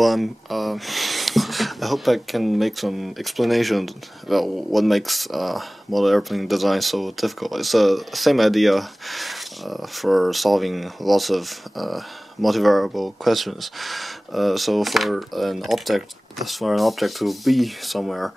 Well, I'm, uh, I hope I can make some explanation about what makes uh, model airplane design so difficult. It's the same idea uh, for solving lots of uh, multivariable questions. Uh, so for an object, for an object to be somewhere,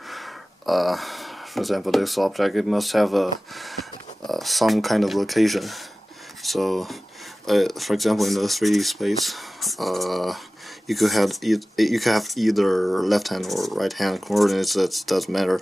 uh, for example, this object, it must have a some kind of location. So, for example, in the 3D space you could have e you could have either left hand or right hand coordinates that doesn't matter.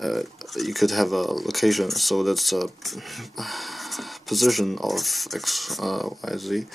Uh, you could have a location so that's a position of x uh, y z.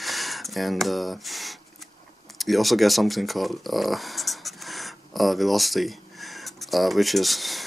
And uh, you also get something called uh, uh, velocity uh, which is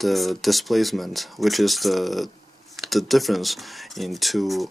the displacement which is the the difference in two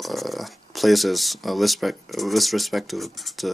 places uh, with, respect, with respect to the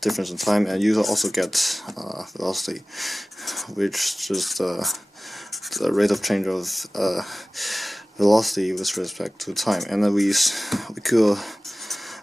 difference in time and you also get uh, velocity which is the, the rate of change of uh, velocity with respect to time. And then we we could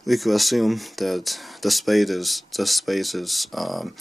we could assume that the space is the space is um,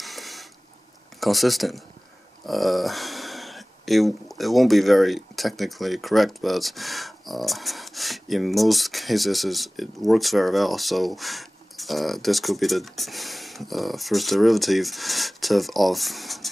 consistent. Uh, it, it won't be very technically correct but uh, in most cases it works very well. So uh, this could be the uh, first derivative of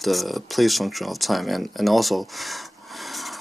the place function of time. And and also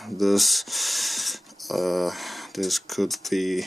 this uh, this could be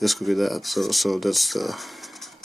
this could be that. So so that's the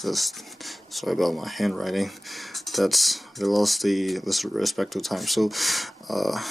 that's sorry about my handwriting. That's velocity with respect to time. So uh,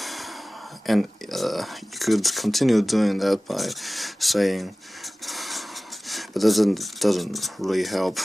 and uh, you could continue doing that by saying but doesn't doesn't really help.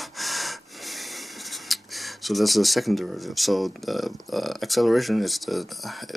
So that's the second derivative. So uh, uh, acceleration is the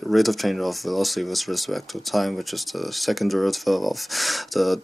rate of change of velocity with respect to time which is the second derivative of the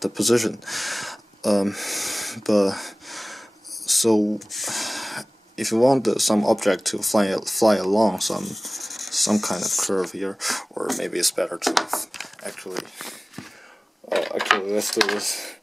the position. Um, but so if you want some object to fly fly along some some kind of curve here, or maybe it's better to actually, uh, actually let's do this.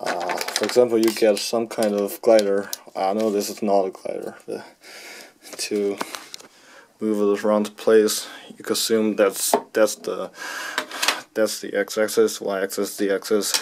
Uh, for example, you get some kind of glider. I know this is not a glider, but to move it around the place, you assume that's that's the that's the x-axis, y-axis, z-axis,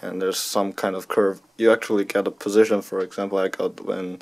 and there's some kind of curve. You actually get a position. For example, I got when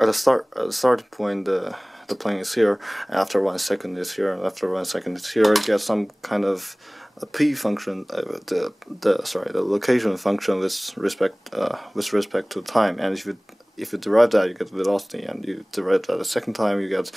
at the start at the starting point the the plane is here, after one second is here, after one second is here, you get some kind of a p function, uh, the the sorry, the location function with respect uh, with respect to time, and if you if you derive that, you get velocity, and you derive that a second time, you get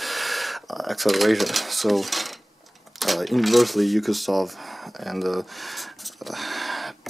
uh, acceleration. So uh, inversely, you could solve, and uh,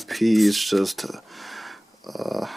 p is just uh,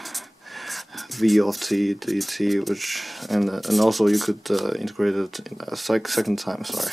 v of t dt, which and and also you could uh, integrate it in a sec second time. Sorry,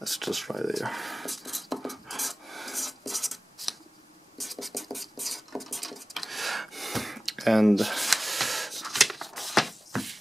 let's just try there. And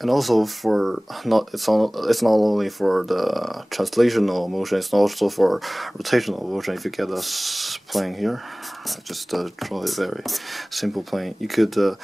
and also for not it's not it's not only for the translational motion, it's also for rotational motion. If you get us playing here, I just uh, draw a very simple plane. You could uh,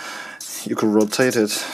you could rotate it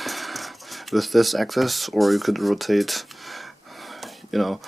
with this axis or you could rotate you know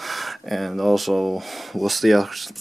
and also what's the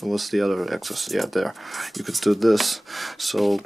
what's the other axis. Yeah there. You could do this. So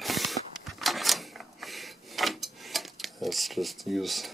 let's just use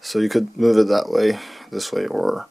so you could move it that way this way or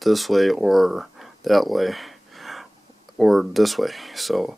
this way or that way or this way. So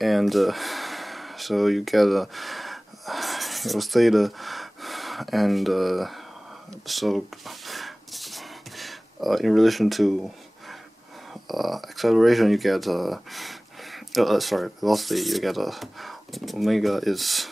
and uh, so you get a was theta and uh, so uh, in relation to uh, acceleration you get uh, uh, sorry velocity you get a omega is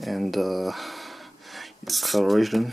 and uh, acceleration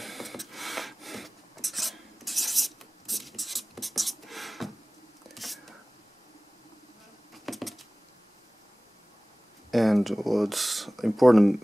and what's important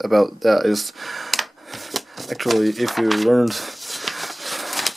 about that is actually if you learned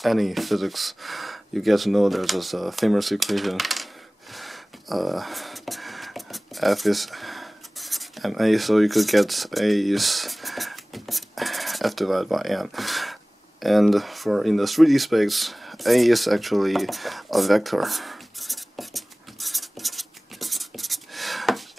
any physics you get to know there's this uh, famous equation uh, F is ma, so you could get a is f divided by m. And for in the 3D space, a is actually a vector.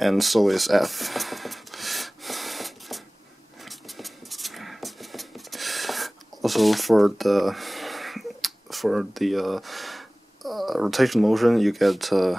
And so is f. Also for the for the uh, uh, rotation motion, you get uh,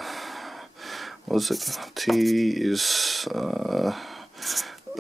what's it? T is uh,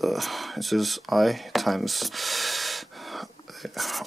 uh, this is I times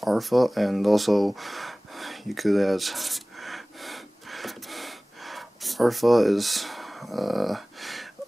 alpha, and also you could add alpha is uh,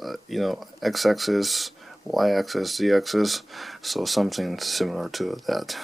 uh, you know x-axis, y-axis, z-axis, so something similar to that.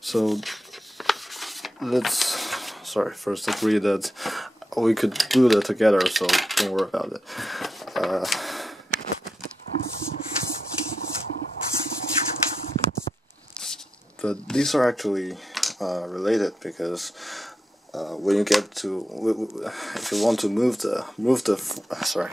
So let's sorry first agree that we could do that together. So don't worry about it. Uh, but these are actually uh, related because uh, when you get to if you want to move the move the sorry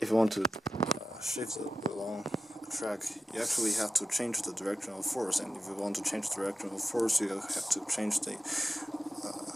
if you want to uh, shift the long track, you actually have to change the direction of force, and if you want to change the direction of force, you have to change the uh,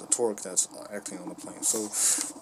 the torque that's acting on the plane. So,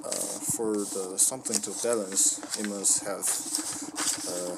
uh, for the something to balance, it must have. Uh,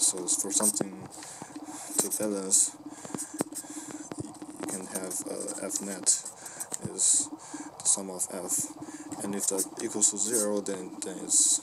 so, for something to balance, can have uh, F net is the sum of F, and if that equals to zero, then then it's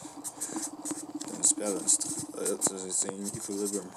then it's balanced, it's in equilibrium.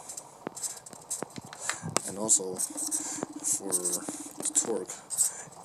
And also for the torque,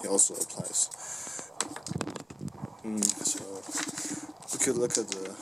it also applies. Mm, so we could look at the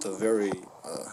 the very uh,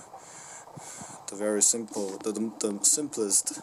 the very simple the, the simplest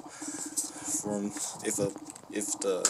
if a if the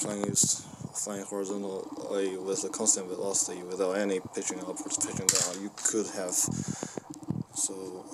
plane is flying horizontally with a constant velocity without any pitching upwards, pitching down, you could have so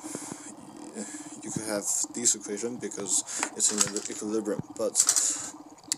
you could have this equation because it's in equilibrium. But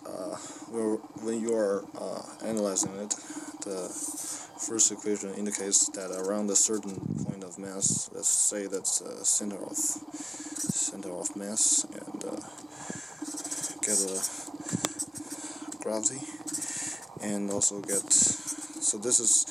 uh, when you are uh, analyzing it, the first equation indicates that around a certain point of mass, let's say that's the center of center of mass, and get a gravity and also get so this is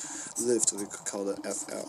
lift we could call it FL uh,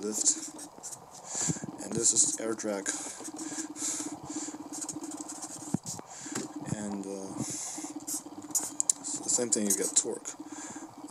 lift and this is air drag. And uh, same thing you get torque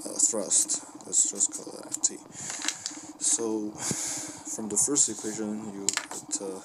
uh, thrust. Let's just call it FT so from the first equation you get uh,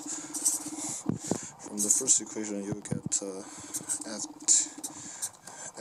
from the first equation you get uh,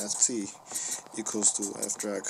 FT equals to f drag.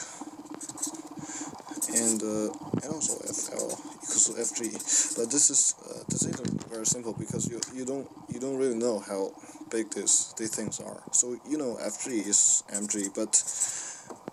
And uh, and also fl equals to fg but this is uh, this is very simple because you you don't you don't really know how big this these things are. So you know fg is mg but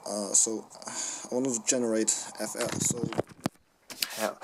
uh, so I want to generate fl so how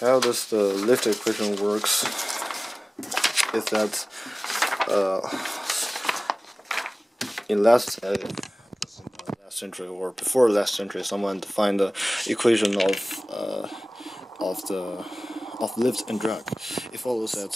how does the lift equation works is that uh, in last uh, last century or before last century, someone defined the equation of uh, of the of lift and drag. It follows that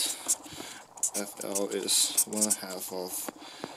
FL is one half of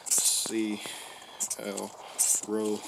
CL rho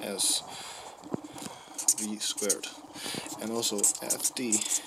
S V squared, and also FD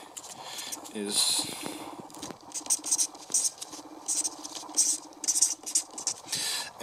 is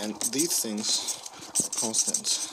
and these things are constant.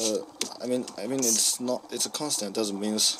Uh, I mean, I mean, it's not. It's a constant. Doesn't means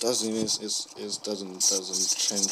doesn't means it's it doesn't doesn't change.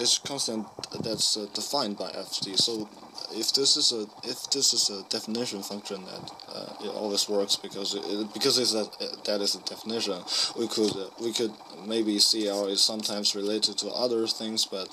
It's constant that's uh, defined by FD. So if this is a if this is a definition function that uh, it always works because it, because it's that that is a definition we could uh, we could maybe CL is sometimes related to other things but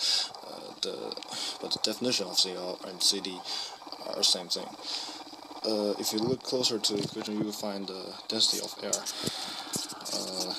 the but the definition of CL and CD are the same thing. Uh, if you look closer to the equation, you will find the density of air. Uh,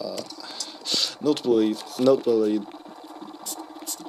uh, notably, notably,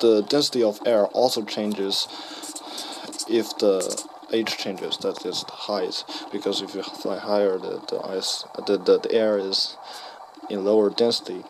the density of air also changes if the age changes, that is the height. Because if you fly higher, the, the ice, the, the, the air is in lower density.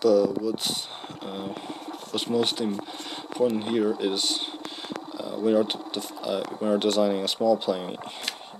But what's uh, what's most important here is uh, when you're uh, when you're designing a small plane,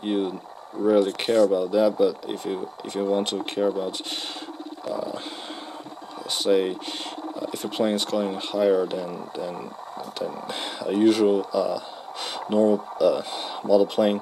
you really care about that. But if you if you want to care about, uh, say, uh, if your plane is going higher than than than a usual uh, normal model plane,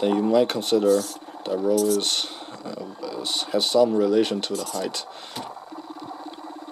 then you might consider that rho is, is, has some relation to the height,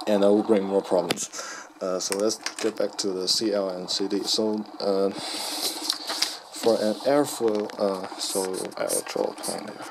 and that will bring more problems. Uh, so let's get back to the CL and CD. So uh, for an airfoil, uh, so I'll draw a plane here.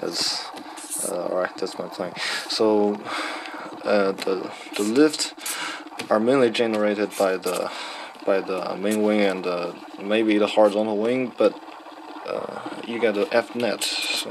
That's uh, alright. That's my plane. So uh, the the lift are mainly generated by the by the main wing and maybe the horizontal wing, but uh, you get the F net. So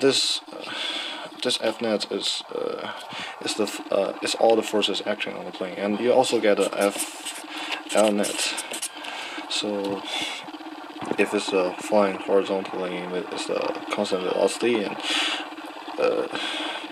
this this F net is uh, is the uh, is all the forces acting on the plane, and you also get a F L net. So if it's uh, flying horizontally, it's the constant velocity, and uh,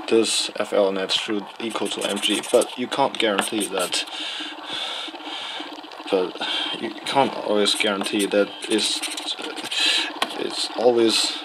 this FL net should equal to mg, but you can't guarantee that. But you can't always guarantee that it's it's always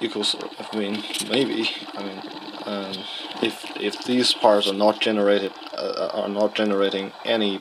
equals. I mean, maybe. I mean, um, if if these parts are not generated uh, are not generating any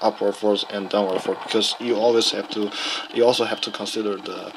upward force and downward force because you always have to you also have to consider the,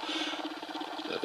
the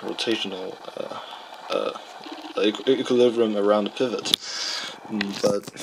rotational uh, uh, equilibrium around the pivot mm, but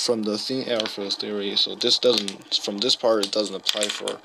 from the thin airfoil theory so this doesn't from this part it doesn't apply for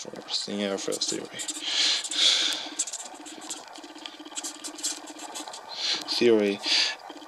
for thin airfoil theory theory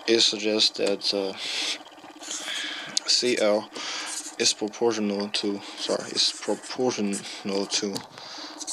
it suggests that uh, CL is proportional to sorry is proportional to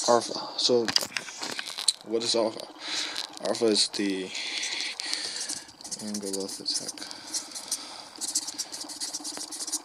alpha. So what is alpha? Alpha is the angle of attack.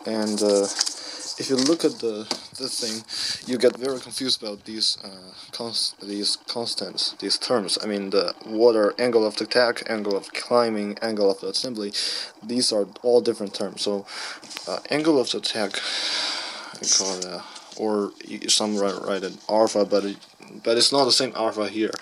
And uh, if you look at the the thing, you get very confused about these uh, const these constants, these terms. I mean, the water angle of attack, angle of climbing, angle of the assembly. These are all different terms. So, uh, angle of attack, I call it, uh, or some write, write it alpha, but it, but it's not the same alpha here.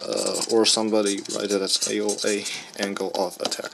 Uh, or somebody write it as AOA, angle of attack.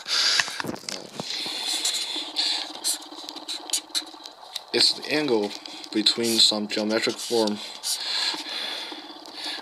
It's the angle between some geometric form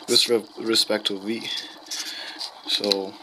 with re respect to v. So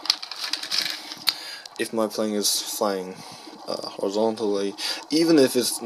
if my plane is flying uh, horizontally, even if it's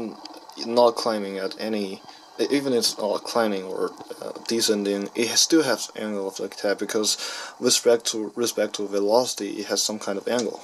not climbing at any, even if it's not climbing or uh, descending, it still has angle of attack because with respect to respect to velocity, it has some kind of angle.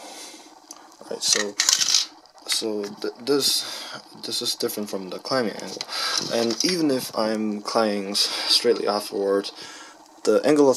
Right, so so th this this is different from the climbing angle. And even if I'm climbing straightly afterward the angle of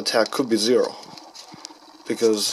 attack could be zero. Because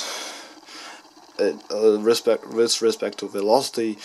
it, uh, respect with respect to velocity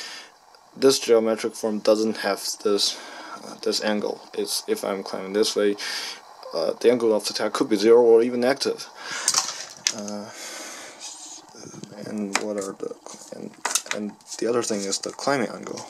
this geometric form doesn't have this uh, this angle. It's if I'm climbing this way uh, the angle of attack could be zero or even negative. Uh, and what are the and and the other thing is the climbing angle.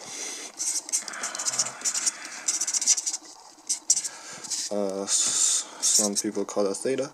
Uh, some people call it theta.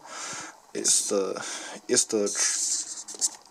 It's the it's the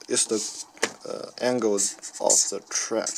it's the uh, angle of the track,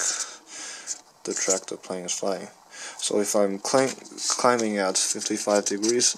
the track the plane is flying. So if I'm climb, climbing at 55 degrees,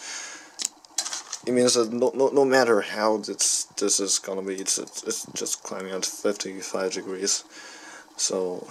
it means that no, no, no matter how this this is gonna be, it's, it's just climbing at 55 degrees. So,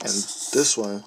and this one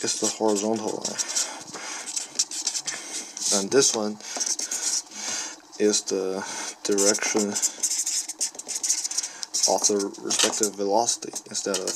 is the horizontal line. And this one is the direction of the respective velocity instead of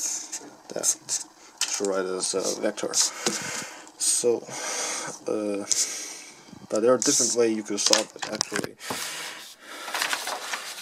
that. Should write as a vector. So, uh, but there are different ways you could solve it actually.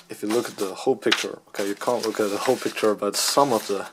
If you look at the whole picture, okay, you can't look at the whole picture, but some of the,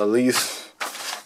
at least,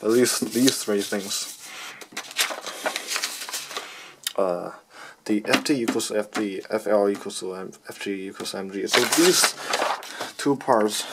at least these three things. Uh, the ft equals ft, fl equals to m, fg equals mg. So these two parts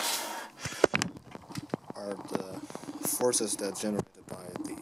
are the forces that generated by the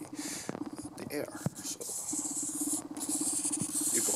the air.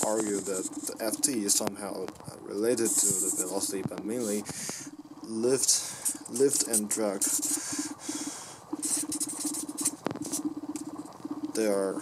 Argue that the ft is somehow related to the velocity, but mainly lift, lift and drag. They are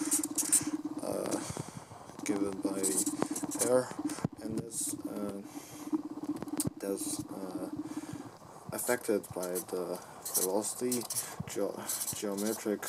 uh, given by air, and that's uh, that's uh, affected by the velocity, ge geometric,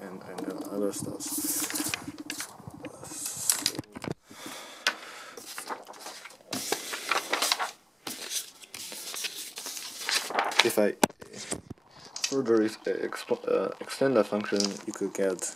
and, and other stuff. If I further uh, extend that function, you could get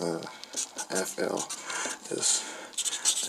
uh, FL is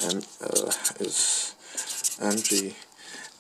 m uh, is mg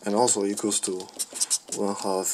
and also equals to one half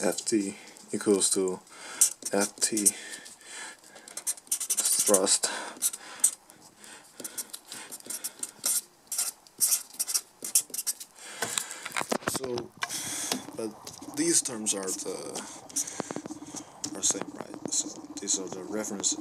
ft equals to ft thrust So, but these terms are the are same, right? So these are the reference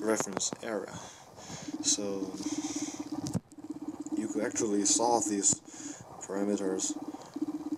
reference area. So you could actually solve these parameters.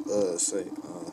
Uh, say uh,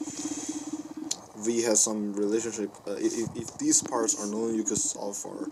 v has some relationship. Uh, if if these parts are known, you could solve for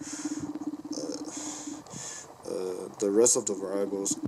uh, uh, the rest of the variables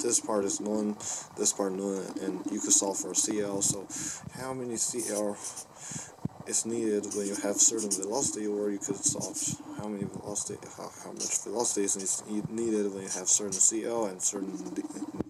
this part is known, this part known, and you could solve for CL. So how many CL is needed when you have certain velocity, or you could solve how many velocity, how, how much velocity is needed when you have certain CL and certain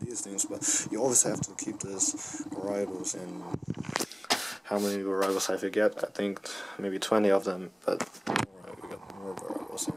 these things. But you always have to keep these variables and how many variables I forget. I think maybe 20 of them, but we got more variables. In.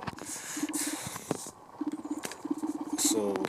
So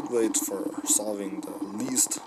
good way for solving the least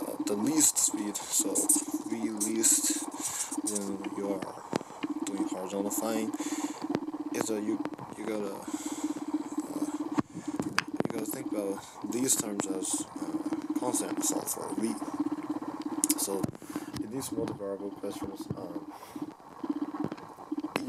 uh, the least speed so v least when you are doing horizontal flying is that you you gotta uh, you gotta think about these terms as uh, constant solve for v so in these multivariable questions um,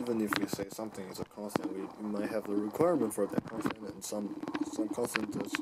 even if we say something is a constant, we, we might have the requirement for that constant and some some constant is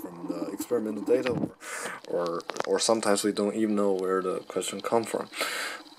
from the experimental data or, or or sometimes we don't even know where the question come from.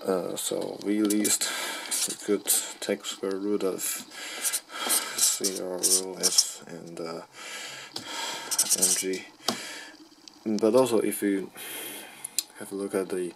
Uh, so we at least could take square root of C and uh, mg. But also if you have a look at the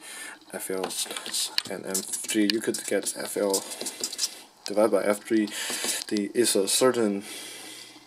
FL and FG, you could get FL divided by F3 the is a certain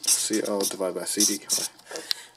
CL divided by CD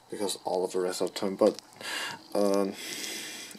because all of the rest of the term but um,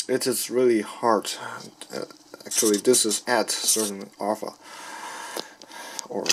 it is really hard uh, actually this is at certain alpha or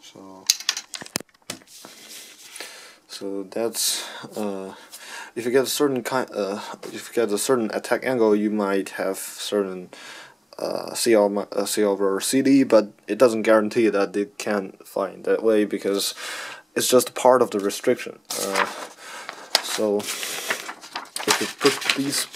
so so that's uh, if you get a certain kind, uh, if you get a certain attack angle, you might have certain uh, CL, uh, CL over CD, but it doesn't guarantee that it can find that way because it's just part of the restriction. Uh, so if you put these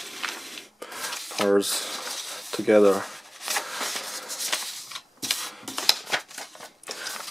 parts together,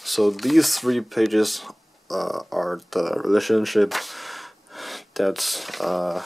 so these three pages uh, are the relationship that's uh,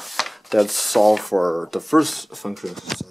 that's solved for the first function. So,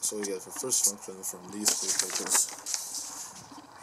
so we get the first function from these two pages.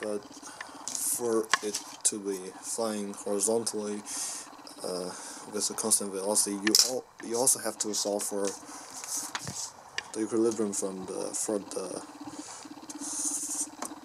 But for it to be flying horizontally uh, with a constant velocity, you all you also have to solve for the equilibrium from the for the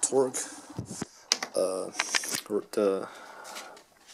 torque. Uh, the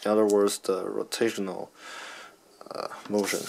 in other words, the rotational uh, motion.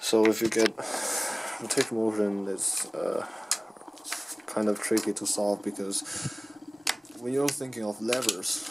So if you get rotation motion, it's uh, kind of tricky to solve because when you're thinking of levers,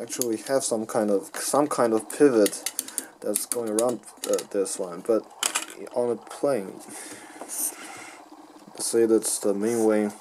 actually have some kind of some kind of pivot that's going around uh, this one, but on a plane, say that's the main wing,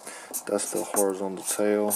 that's the horizontal tail.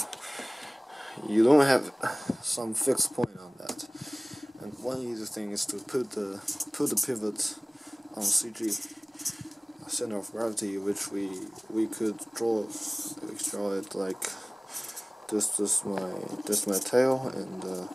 You don't have some fixed point on one easy thing is to put the put the pivot on CG center of gravity, which we we could draw draw it like this. This my this my tail and uh,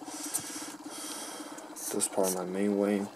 this part my main wing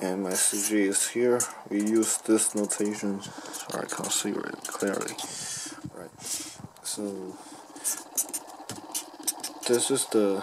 and my CG is here. We use this notation. Sorry, I can't see it clearly. Right. So this is the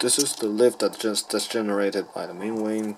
this is the lift that just that's generated by the main wing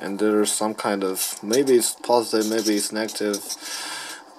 and there's some kind of maybe it's positive maybe it's negative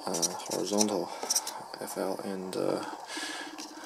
uh, horizontal FL and uh,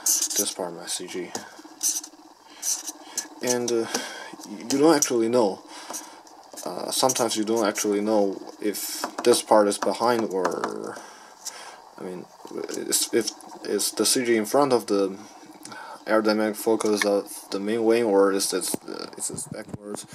this part my CG and uh, you don't actually know. Uh, sometimes you don't actually know if this part is behind or I mean if it's the CG in front of the aerodynamic focus of the main wing or is it is it backwards?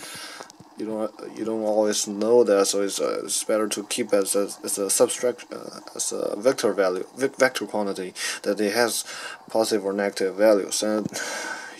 You don't you don't always know that so it's, uh, it's better to keep as a, as a subtract uh, as a vector value vector quantity that it has positive or negative values. And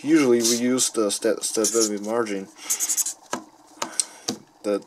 usually we use the st stability margin that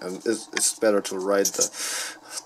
and it's, it's better to write the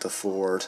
the forward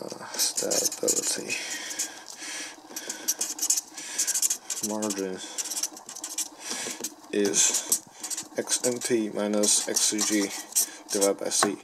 uh, stability margin is xmp minus xcg divided by c.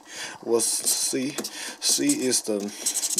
Was c? c is the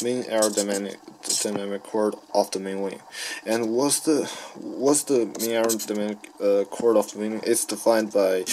main aerodynamic dynamic chord of the main wing, and what's the what's the main aerodynamic uh, chord of the wing? It's defined by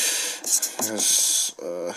uh,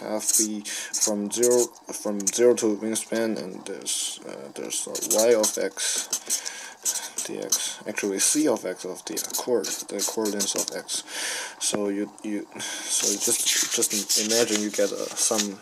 half b from zero from zero to wingspan, and there's uh, there's a y of x dx. Actually c of x of the chord the length of x. So you you so you just just imagine you get uh, some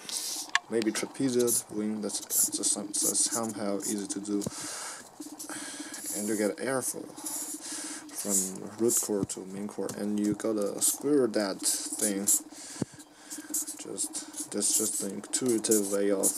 maybe trapezoid wing that's some, that's somehow easy to do. And you get airflow from root chord to main chord and you gotta square that thing. Just that's just the intuitive way of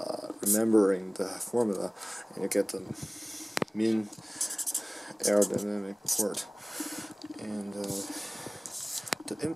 uh, remembering the formula. And you get the mean aerodynamic chord and uh, the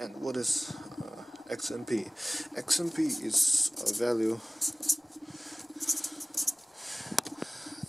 and what is uh, XMP XMP is a value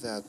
that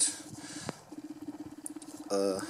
uh,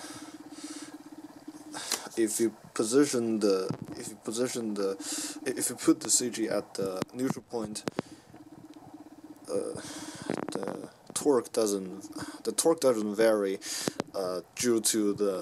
if you position the if you position the if you put the CG at the neutral point uh, the torque doesn't the torque doesn't vary uh, due to the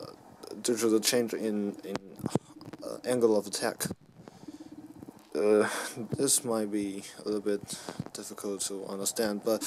uh, due to the change in in uh, angle of attack. Uh, this might be a little bit difficult to understand, but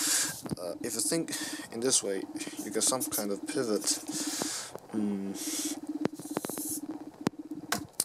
uh, if you think in this way, you get some kind of pivot. Mm,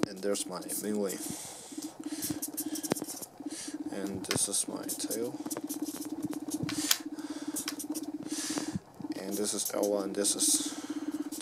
and there's my main wing. And this is my tail. and this is L1 this is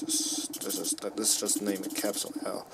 this this is this is just name it capital L.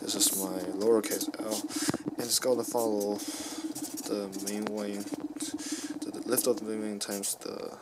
This is my lowercase l and it's going to follow the main wing the lift of the main wing times the,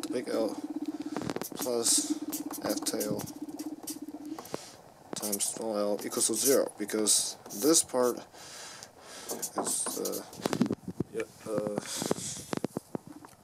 the big L plus F tail times small l equals to zero because this part is uh, yeah, uh,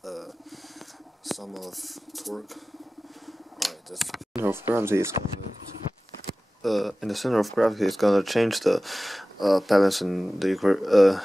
uh, sum of torque. Alright, the center of gravity is uh, in the center of gravity is gonna change the uh, balance in the uh,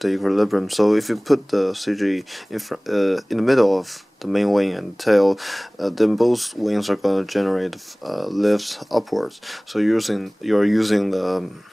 the equilibrium. So if you put the CG in uh, in the middle of the main wing and tail, uh, then both wings are gonna generate uh, lift upwards. So using you're using the um,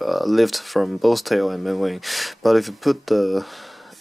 uh, lift from both tail and main wing. But if you put the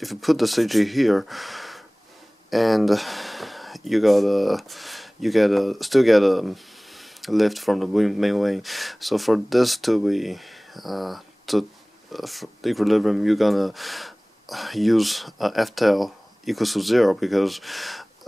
if you put the CG here and you got a you get a still get a lift from the main wing. So for this to be uh, to uh, equilibrium, you're gonna use uh, f tail equals to zero because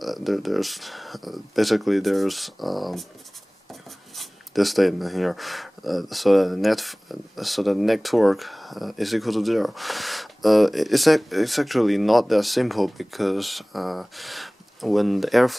uh, there, there's uh, basically there's um, this statement here, uh, so the net so the net torque uh, is equal to zero. Uh, it's it's actually not that simple because uh, when the air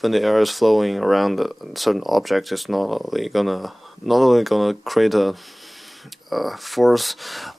when the air is flowing around a certain object, it's not only gonna not only gonna create a, a force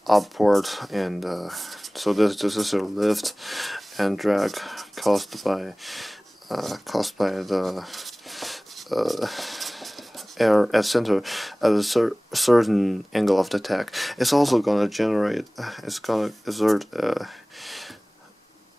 upward and uh, so this this is a lift and drag caused by uh, caused by the uh, air at center at a cer certain angle of the attack. It's also gonna generate. It's gonna exert uh,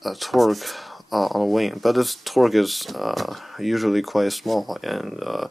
a torque uh, on the wing, but this torque is uh, usually quite small and uh,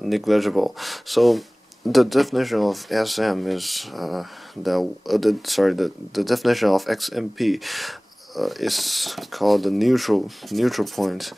negligible. So the definition of SM is uh, the, uh, the sorry the the definition of XMP uh, is called the neutral neutral point.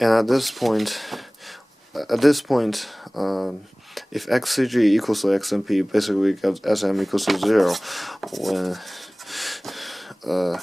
And at this point, at this point, um, if XCG equals to XMP, basically we get SM equals to zero when uh,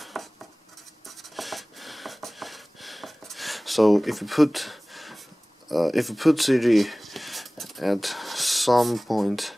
so if you put uh, if you put CG at some point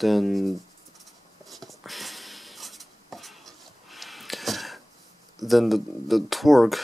then then the, the torque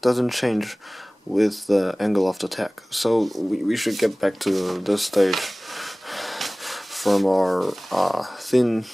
doesn't change with the angle of the attack. So we, we should get back to this stage from our uh, thin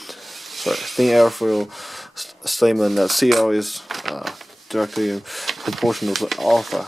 thin airfoil st statement that CL is uh, directly proportional to alpha.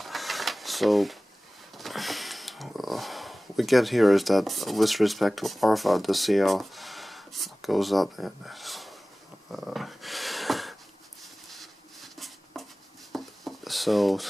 So uh, we get here is that with respect to alpha, the CL goes up and uh, so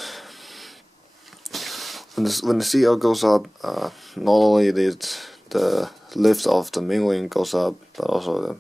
when the, when the CL goes up, uh, not only the the lift of the main wing goes up, but also the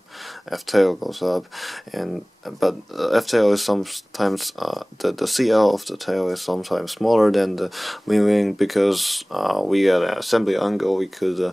F tail goes up, and but uh, F tail is sometimes uh, the the CL of the tail is sometimes smaller than the main wing because uh, we at an assembly angle. We could uh,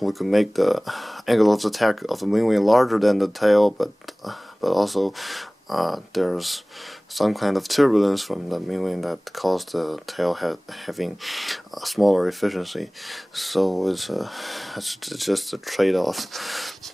we could make the angle of attack of the wing larger than the tail, but but also uh, there's some kind of turbulence from the wing that caused the tail head having a smaller efficiency. So it's, uh, it's just a trade-off.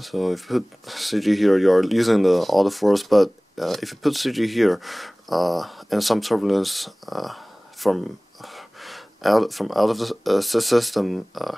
So if you put CG here, you are using the auto force, but uh, if you put CG here uh, and some turbulence uh, from out from out of the uh, system uh,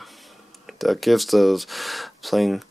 that gives the plane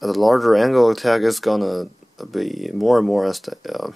a larger angle attack is gonna be more and more unsta uh,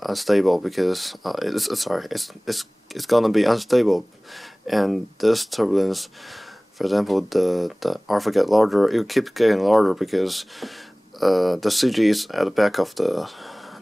unstable because uh, it's sorry it's it's it's gonna be unstable, and this turbulence, for example, the the alpha get larger. It will keep getting larger because uh, the CG is at the back of the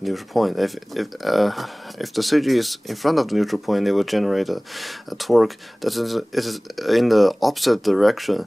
neutral point. If if uh, if the CG is in front of the neutral point, it will generate a, a torque that is, is in the opposite direction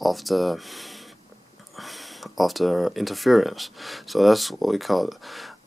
of the of the interference. So that's what we call.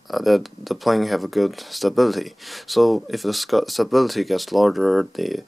Uh, that the plane have a good stability. So if the stability gets larger, the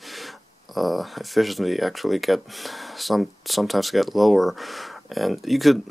uh, efficiency actually get some sometimes get lower, and you could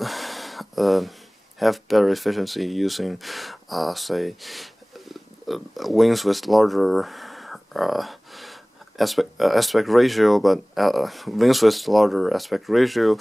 uh, have better efficiency using, uh, say, uh, wings with larger uh, aspect uh, aspect ratio, but uh, wings with larger aspect ratio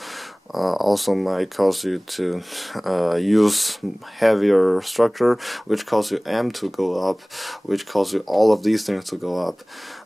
uh, also might cause you to uh, use heavier structure, which cause you M to go up, which cause you all of these things to go up.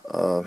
Uh,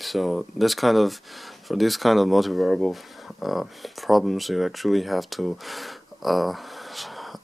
so this kind of for this kind of multivariable uh, problems, you actually have to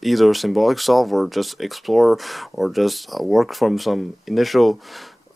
either symbolic solve or just explore or just work from some initial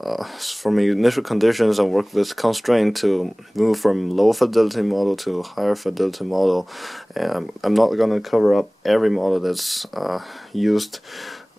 uh, from initial conditions and work with constraint to move from low fidelity model to higher fidelity model. And I'm not going to cover up every model that's uh, used.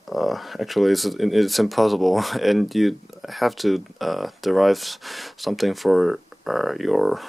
Uh, actually, it's, it's impossible, and you have to uh, derive something for uh, your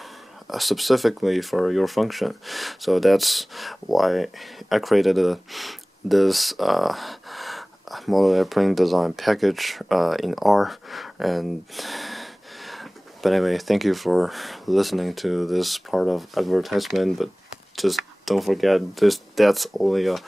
uh, specifically for your function. So that's why I created a, this model airplane design package uh, in R. And but anyway thank you for listening to this part of advertisement but just don't forget this that's only a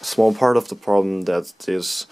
small part of the problem that this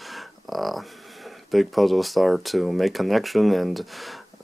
uh, big puzzle start to make connection and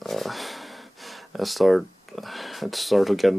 uh, start start to get